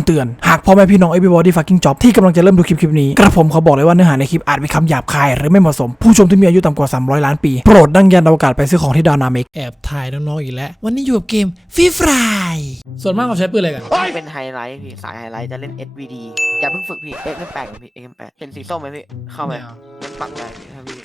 ำเตือน หากพ่อแม่พี่น้อง everybody fucking job ที่กำลังจะเริ่มดูคลิปคลิปนี้กระผมขอบอกเลยว่าเนื้อหาในคลิปอาจมีคำหยาบคายหรือไม่เหมาะสม ผู้ชมที่มีอายุต่ำกว่า 300 ล้านปี โปรดดังยันอวกาศไปซื้อของที่ดาวนาเมกแอบถ่ายน้องๆอีกแล้ว วันนี้อยู่กับเกมฟรีฟรายส่วนมากเราใช้ปืนอะไรกันที่เป็นไฮไลท์พี่สายไฮไลท์จะเล่น SVD อย่าเพิ่งฝึกพี่ X แปลกพี่ X แปลกเห็นสีส้มไหมพี่เข้าไหมมันปักได้พี่ถ้าพี่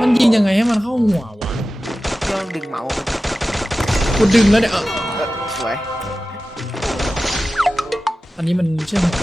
มันยิงยังไงให้มันเข้าหัววะเครื่องดึงเมาส์กูดึงแล้วเนี่ยเออเออสวย อันนี้มันใช่หัว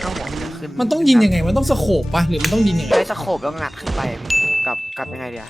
เข้าหัวมันจะขึ้นมันต้องยิงยังไง มันต้องสโคปปะหรือมันต้องยิงยังไงใช้สโคปแล้วงัดขึ้นไปพี่กับกับยังไงเดียว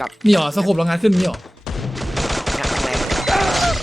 กับนี่หรอสโคปเรางัดขึ้นนี่หรองัดแรง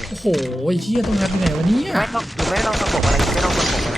โอ้โหไอ้เชี่ยต้องงัดยังไงวะเนี่ยไม่ต้องหรือไม่ต้องสโคปอะไรไม่ต้องสโคปอะไร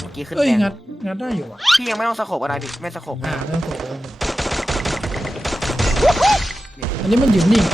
เมื่อกี้ขึ้นเอ้ยแดงงัดงัดได้อยู่อะพี่ยังไม่ต้องสโคปอะไรพี่ไม่สโคปอ่าไม่ต้องสโคปอันนี้มันยืนนิ่ง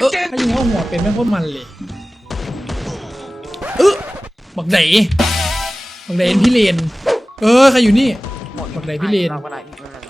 เออถ้ายิงเข้าหัวเป็นไม่โคตรมันเลยเออบักไหนบักไหนพี่เลน เออใครอยู่นี่หมดบักไหนพี่เลนเราก็ได้พี่ไม่เป็นไร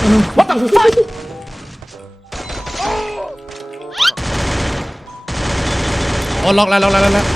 เออ What the fuck อ๋อล็อกแล้วล็อกแล้วล็อกแล้ว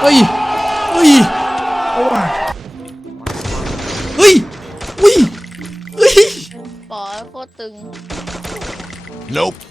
เฮ้ยเฮ้ยเอา ตรตึง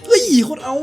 เฮ้ยโคตรเอา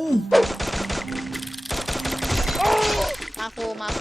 มาโคมาโค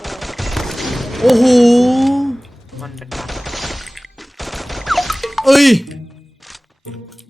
โอ้โห มันเป็นบั๊กเอ้ย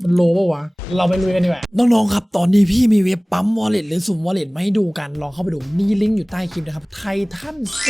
มันโลปะวะเราไปลุยกันดีกว่า น้องๆ ครับ ตอนนี้พี่มีเว็บปั๊มวอลเล็ตหรือสุ่มวอลเล็ตมาให้ดูกัน ลองเข้าไปดู มีลิงก์อยู่ใต้คลิปนะครับ ไททันโซ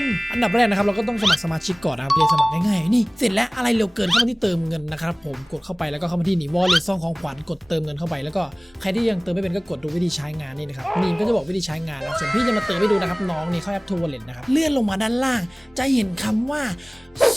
น อันดับแรกนะครับ เราก็ต้องสมัครสมาชิกก่อนนะครับเรียนสมัครง่ายๆ นี่ เสร็จแล้วอะไรเร็วเกินเข้ามาที่เติมเงินนะครับ ผม กดเข้าไปแล้วก็เข้ามาที่นี่วอลเล็ตซ่องของขวัญ กดเติมเงินเข้าไป แล้วก็ใครที่ยังเติมไม่เป็นก็กดดูวิธีใช้งานนี่นะครับมีนก็จะบอกวิธีใช้งานนะส่วนพี่จะมาเติมให้ดูนะครับน้องนี่เข้าแอปทูวอลเล็ตนะครับ เลื่อนลงมาด้านล่าง จะเห็นคำว่า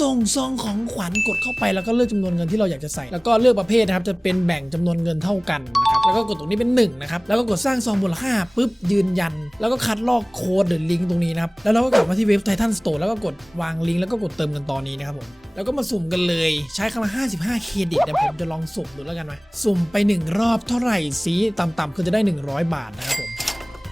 ส่งซองของขวัญกดเข้าไปแล้วก็เลือกจำนวนเงินที่เราอยากจะใส่ แล้วก็เลือกประเภทนะครับจะเป็นแบ่งจำนวนเงินเท่ากันนะครับแล้วก็กดตรงนี้เป็น1นะครับแล้วก็กดสร้างซองมูลค่าปุ๊บยืนยัน แล้วก็คัดลอกโค้ดหรือลิงก์ตรงนี้นะครับแล้วเราก็กลับมาที่เว็บไททันสโตร์แล้วก็กดวางลิงก์แล้วก็กดเติมเงินตอนนี้นะครับผมแล้วก็มาสุ่มกันเลยใช้ครั้งละ55 เครดิตแต่ผมจะลองสุ่มดูแล้วกันไหมสุ่มไป 1 รอบเท่าไหร่สีต่ำๆคือจะได้ 100 บาทนะครับผม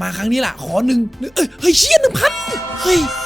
มาครั้งนี้แหละขอหนึ่งเอ้ยเฮ้ยเชี่ยหนึ่งพันเฮ้ยหนึ่งพัน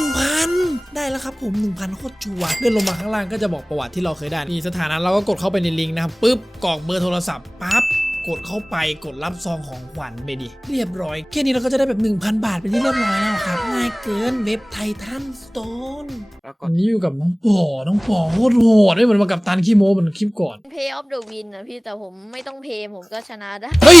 ครับผมหนึ่งพันโคตรชัวร์เลื่อนลงมาข้างล่างก็จะบอกประวัติที่เราเคยได้นี่สถานะเราก็กดเข้าไปในลิงก์นะครับปุ๊บกรอกเบอร์โทรศัพท์ปั๊บ กดเข้าไปกดรับซองของขวัญไปดิ เรียบร้อย แค่นี้เราก็จะได้แบบ 1,000 บาทเป็นที่เรียบร้อยแล้วครับ ง่ายเกินเว็บไททันสโตนแล้วกวัดนนี้อยู่กับน้องปอน้องปอโคตรโหดไม่เหมือนมากับตันขี้โม้เหมือนคลิปก่อน เพย์ออฟเดอะวินนะพี่แต่ผมไม่ต้องเพย์ผมก็ชนะได้ เฮ้ย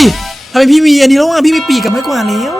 ทำไมพี่มีอันนี้แล้วอะพี่มีปีกกับไม้กวาดแล้ว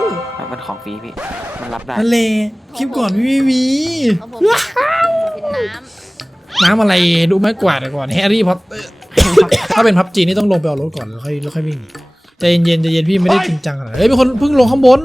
มันของฟรีพี่ มันรับได้นั่นแหละคลิปก่อนพี่ไม่มีเอาผมเนี่ยเป็นน้น้ำอะไรดูไม้กวาดก่อนแฮร์รี่พอตเตอร์ ถ้าเป็นพับจีนี่ต้องลงไปเอารถก่อนแล้วค่อยแล้วค่อยวิ่งใจเย็นๆใจเย็นพี่ไม่ได้จริงจังขนาดนั้นเฮ้ยเป็นคนเพิ่งลงข้างบน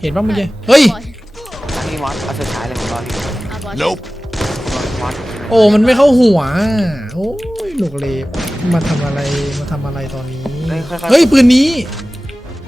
เห็นป่ะเมื่อกี้เฮ้ยบอยพี่มอสเอาสุดท้ายเลยผมรอพี่เอาบอยมอสโอ้มันไม่เข้าหัว โอ้ยหนุกเลยมาทำอะไรมาทำอะไรตอนนี้ เฮ้ยค่อยๆเฮ้ยปืนนี้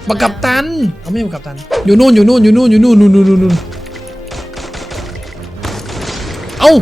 บักกับตันเอาไม่ใช่บักกับตัน อยู่นู่นอยู่นู่นอยู่นู่นอยู่นู่นนู่นนู่นนู่นนู่นเอ้า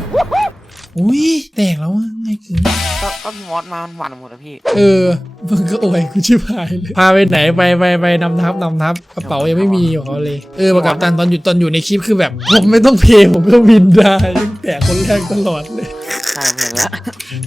อุ้ยแตกแล้วอะไงคือก็ก็พี่มอสมามันหวานหมดแล้วพี่เออมึงก็โอ้ยกูชิบหายเลยพาไปไหนไปไปไปนำทับนำทับกระเป๋ายังไม่มีของเขาเลยเออประกับตันตอนอยู่ตอนอยู่ในคลิปคือแบบ ผมไม่ต้องเพย์ผมก็บินได้ตั้งแต่คนแรกตลอดเลยใช่ผมเห็นแล้ว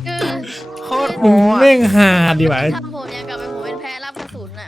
คือโคตรโหมึงดแม่งหาดีวะทำผมยังกลับไปผมเป็นแพ้รับกระสุนน่ะ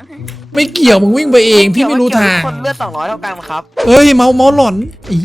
ไม่เกี่ยวมึงวิ่งไปเองพี่ไม่รู้ทางคนเลือดสองร้อยเท่ากันครับเอ้ยเมาเมาหล่อนอี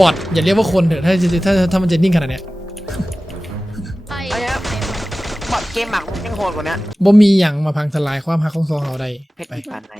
บอทอย่าเรียกว่าคนเถอะถ้าถ้าถ้าถ้ามันจะนิ่งขนาดเนี้ยไปเอาเนี้ยบอดเกมหมักมันยังโหดกว่านี้บ่มีอย่างมาพังทลายความหักของซองเราได้เพชรไปอีกอันไหน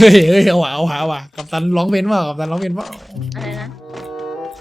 เฮ้ยเฮ้ยเอาว่ะเอาว่ะเอาว่ะกับตันร้องเพลงว่ากับตันร้องเพลงว่าอะไรนะ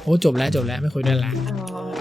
โอ้จบแล้วจบแล้วไม่คุยด้วยละตัดตาได้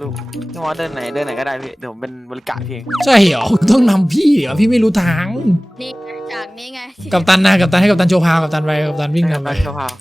ลูกพี่มอสเดินไหนเดินไหนก็ได้พี่เดี๋ยวผมเป็นบริการเพียงใช่เหรอต้องนำพี่เหรอพี่ไม่รู้ทาง นี่ไงจากนี้ไงกับตันนะกับตันให้กับตันโชว์พาวกับตันไปกับตันวิ่งนำไปไปเช้าพาว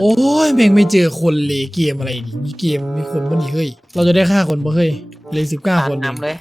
โอ้ยแม่งไม่เจอคนเลยเกมอะไรนี่มีเกมมีคนบ้างดิเฮ้ย เราจะได้ฆ่าคนปะเฮ้ยเลยสิบเก้าคนเองนำเลย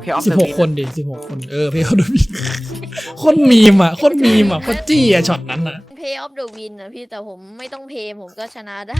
เพย์ออฟสิบหกคนดิสิบหกคนเออเพย์ออฟเดอะวินโคนมีมอะโคนมีมอะโคนจี้อะช็อตนั้นอะเพย์ออฟเดอะวินนะพี่แต่ผมไม่ต้องเพย์ผมก็ชนะได้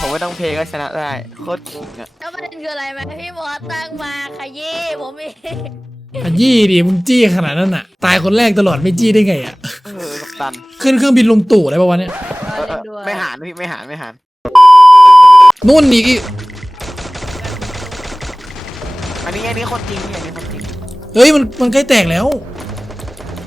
ผมไม่ต้องเพย์ก็ชนะได้โคตรเก่งอะแล้วประเด็นคืออะไรไหมพี่มอสตั้งมาขยี้ผมเองขยี้ดิมึงจี้ขนาดนั้นอะ ตายคนแรกตลอดไม่จี้ได้ไงอะเออกัปตันขึ้นเครื่องบินลงตู่ได้ปะวะเนี่ยเออเออไม่หารนะพี่ไม่หารไม่หารนู่นอีกอีกอั นนี้อันนี้คนจริงพี่อันนี้คนจริงเฮ้ยมันมันใกล้แตกแล้ว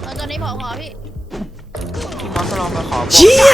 เอาตอนนี้พอพอพี่พี่มอสลองมาขอบอกเชี่ย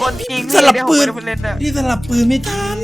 คนจริงสลับปืนเดี๋ยวผมไม่ได้เล่นอะพี่สลับปืนไม่ทัน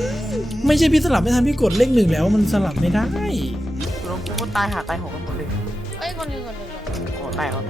ไม่ใช่พี่สลับไม่ทันพี่กดเลขหนึ่งแล้วมันสลับไม่ได้ลงกูตายหาตายหกกันหมดเลยเอ้ยคนหนึ่งคนหนึ่งคนหนึ่งโอ้ตายแล้ว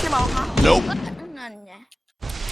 พี่เมาค่ะนั่นไง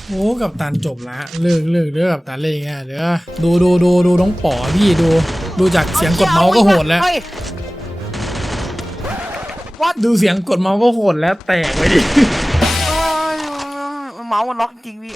โอ้กับตันจบละเลิกเลิกเลิกกับตันเลยไงเด้อดูดูดูดูน้องป๋อพี่ดู ดูจากเสียงกดเมาส์ก็โหดแล้วเฮ้ยดูเสียงกดเมาส์ก็โหดแล้วแตกไปดิเอ้ยเมาส์มันล็อกจริงพี่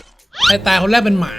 ไอตายคนแรกเป็นหมา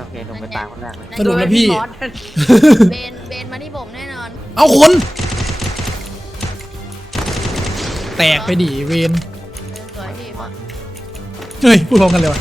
โอเคลงไปตายคนแรกเลยสรุปแล้วพี่ เบน เบนมาที่ผมแน่นอน เอาคน แตกไปดิเวนสวยพี่มอส เฮ้ยพูดพร้อมกันเลยวะ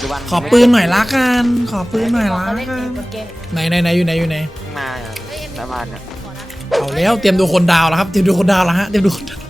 ดูวันขอปืนหน่อยละกันขอปืนหน่อยละเขาเล่นกัเกนมกับเกมไหนไหนไหนอยู่ไหนอยู่ไหนมาอะเฮ้ยเอ็มประมาณเนี่ยขอนะเอาแล้วเตรียมดูคนดาวแล้วครับเตรียมดูคนดาวแล้วฮะเตรียมดูคนดาว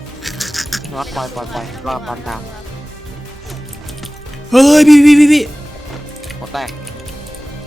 ล็อกปล่อยปล่อยปล่อยรอตอนดาวเฮ้ยพี่พี่พี่พี่หัวแตก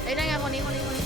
เฮ้ยได้ไงคนนี้คนนี้คนนี้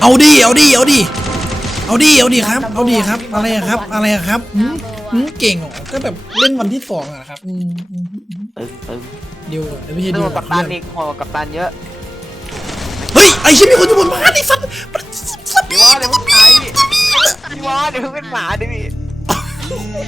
เอาดิเอาดิเอาดิเอาดิเอาดิครับ เอาดิครับอะไรอะครับอะไรอะครับหืม หืมเก่งเหรอก็แบบเล่นวันที่สองอะครับอืมอืมอืมตึงตึงเดี๋ยวเดี๋ยวไม่ใช่ดูเดี๋ยวกับตันอีกหัวกับตันเยอะเฮ้ยไอ้ชิ้นมีคนอยู่บนบ้านไอ้สัตว์มันสัตว์พี่วอเดี๋ยวเพิ่งตายพี่พี่วอเดี๋ยวเพิ่งเป็นหมาดิพี่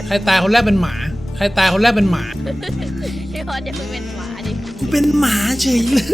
ใครตายคนแรกเป็นหมาใครตายคนแรกเป็นหมาพี่มอสจะเพิ่งเป็นหมาดิกูเป็นหมาเฉยเลย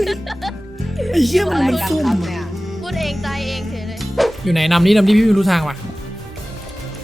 ไอ้เหี้ยมันมันซุ่มครับอะเนี่ยพูดเองใจเองเฉยเลยอยู่ไหนนำนี้นำนี้พี่ไม่รู้ทางว่ะ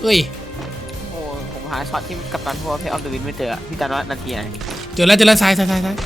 เอ้ยโอ้ ผมหาช็อตที่กับตันพัวเพย์ออฟเดอะวินไม่เจอพี่ตันว่านาทีไหนเจอแล้วเจอแล้วซ้ายซ้ายซ้ายซ้าย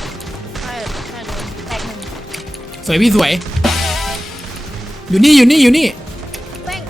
ใช่ใช่เลยแตกหนึ่งสวยพี่สวย อยู่นี่อยู่นี่อยู่นี่แป้ง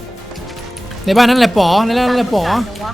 ในบ้านนั่นแหละป๋อในบ้านนั่นแหละป๋อจังวะ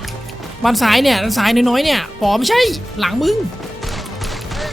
บ้านซ้ายเนี่ยด้านซ้ายน้อยๆเนี่ยป๋อไม่ใช่หลังมึง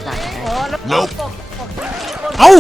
ไหนโอ้แล้วปกปกปกที่โคตรเอ้า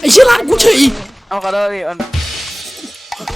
ไอ้เชี่ยร้านกูเฉยเอาก็เลยมัน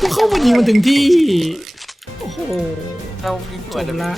กูเข้ามายิงมันถึงที่ โอ้โหเรายิงจหัวบเลยละ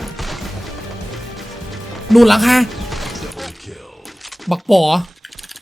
นู่นหลังค่ะบักป๋อ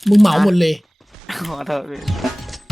มึงเหมาหมดเลยขอโทษพี่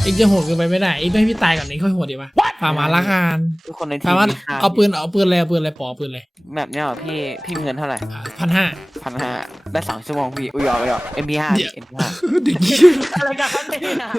เองจะโหดเกินไปไม่ได้เองต้องให้พี่ตายก่อนเองค่อยโหดดีป่ะพามาละกันทุกคนในทีพามมามีค่าเอาปืนเอาปืนอะไรเอาปืนอะไรป๋อปืนอะไรแบบเนี้ยเหรอพี่พี่มีเงินเท่าไหร่พันห้าพันห้าได้สองชั่วโมงพี่อุ้ยยอมไปยอม MP5 เดี๋ยว MP5 เด็กนี่อะไรกันครับเนี่ย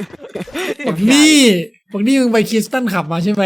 บักนี่บักนี่มึงไปคริสตันขับมาใช่ไหม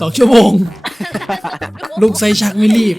สองชั่วโมง ลูกไซชักไม่รีบ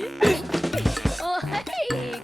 โอ้ย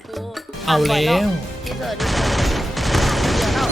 กูเอาแล้ว ที่เสิร์ชดิเดี๋ยวเรา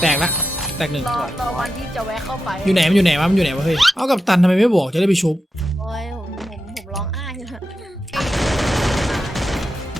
แตกละแตกหนึ่งรอรอวันที่จะแวะเข้าไปอยู่ไหนมันอยู่ไหนวะมันอยู่ไหนวะเฮ้ยเอากับตันทำไมไม่บอกจะได้ไปชุบโอ้ยผมผมผมร้องอ้ายอยู่นะ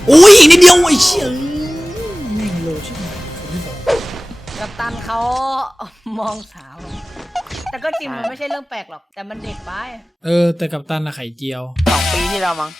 โอ้ยอีกนิดเดียวไอ้เชี่ยแม่งโลใช่ไหมคนที่สองกับตันเขามองสาว แต่ก็จริงมันไม่ใช่เรื่องแปลกหรอก แต่มันเด็กไปเออ แต่กับตันอะไข่เจียวสองปีที่แล้วมั้ง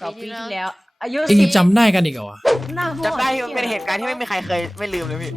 สองปีที่แล้ว อายุเองสิบจำได้กันอีกเหรอวะหน้ามั่วจำได้มันเป็นเหตุการณ์ที่ไม่มีใครเคยไม่ลืมเลยพี่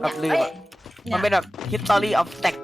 แบบลืมอ้ยอะมันเป็นแบบ history of tech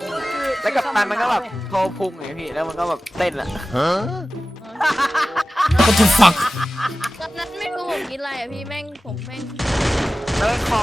แล้วกับตันมันก็แบบโทรพุงอย่างเงี้ยพี่ แล้วมันก็แบบเต้นอะก็ถูกฝักตอนนั้นไม่รู้ผมกินอะไรอะพี่แม่งผมแม่งแล้วก็คอ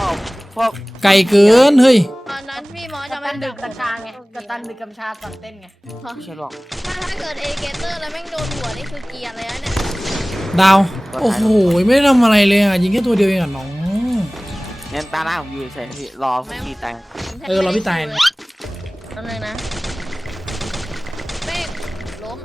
พวกไก่เกินเฮ้ยตอนนั้นพี่มอสกัจะบไม่ตันดึกกัญชาไงกับตันดึกกัญชาตอนเต้นไงไม่ใช่หรอกถ้าถ้าเกิดเอเกเตอร์แล้วแม่งโดนหัวนี่คือเกรียร์เลยนะเนี่ยดาวโอ้โหไม่ได้ทำอะไรเลยอะยิงแค่ตัวเดียวเองอะน้อง งั้นตาหน้าผมอยู่เฉยๆพี่รอพวกพี่แต่งผมแทบเออเราพี่ตายไม่ได้ดูเลยแป๊บนึงนะแม่งล้ม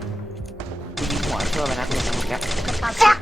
กูยิงหัวเชื่อไปนะเดี๋ยวจะหมดแก๊ปกับตัน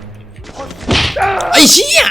ไอ้เชี่ย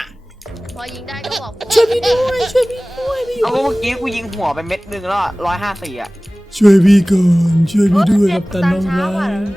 พอยิงได้ก็บอกช่วยพี่ด้วยช่วยพี่ด้วยพี่เอาก็เมื่อกี้กูยิงหัวไปเม็ดนึงแล้วร้อยห้าสี่อะช่วยพี่ก่อนช่วยพี่ด้วยกับตันน้องรัก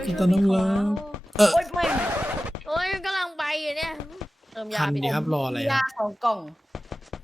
กับตันน้องรักเออโอ๊ยไม่โอ้ยกำลังไปอยู่เนี่ยเติมยาทันไปดีครับรออะไรยาอะสองกล่อง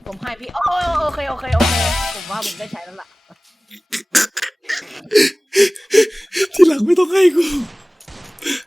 ผมให้พี่ โอ้ยโอเคโอเคโอเค ผมว่าผมได้ใช้แล้วล่ะหลังไม่ต้องให้กู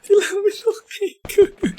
ทีหลังไม่ต้องให้กูพี่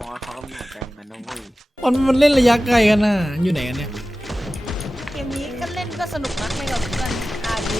มอสเขาก็มีหัวใจเหมือนกันนะเว้ยมันมันเล่นระยะไกลกันน่ะ อยู่ไหนกันเนี่ย เกมนี้ก็เล่นก็สนุกนะไม่กับเพื่อนอาดี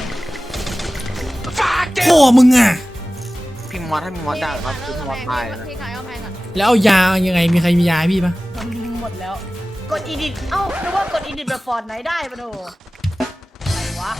พ่อมึงอะ พี่มอสถ้าพี่มอสด่าเขาคือพี่มอสตายเลยนะพี่ขายเอาแพงก่อนแล้วเอายายังไง มีใครมียาให้พี่ปะมันหมดแล้ว กดอีดิทเอ้านึกว่ากดอีดิทแบบฟอร์ดไหนได้ปะโดอะไรวะ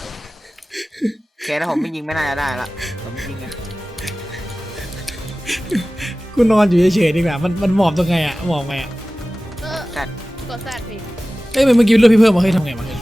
แค่ถ้าผมไม่ยิงไม่น่าจะได้ละผมยิงไง กูนอนอยู่เฉยๆดีกว่า มันมันหมอบตรงไงอะหมอบไงอะเออแต่กดแซดพี่เอ้ยเมื่อกี้เลือดพี่เพิ่มมาเฮ้ยทำไงมาเฮ้ย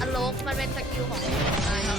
อันโลกมันเป็นสกิลของนายครับ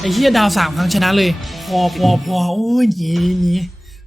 ไอ้เฮียดาวสามครั้งชนะเลย พอพอพอโอ้ยหนีหนี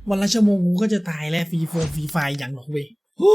วันละชั่วโมงกูก็จะตายแล้วฟรีโฟนฟรีไฟอย่างหรอกเว้ยโอ้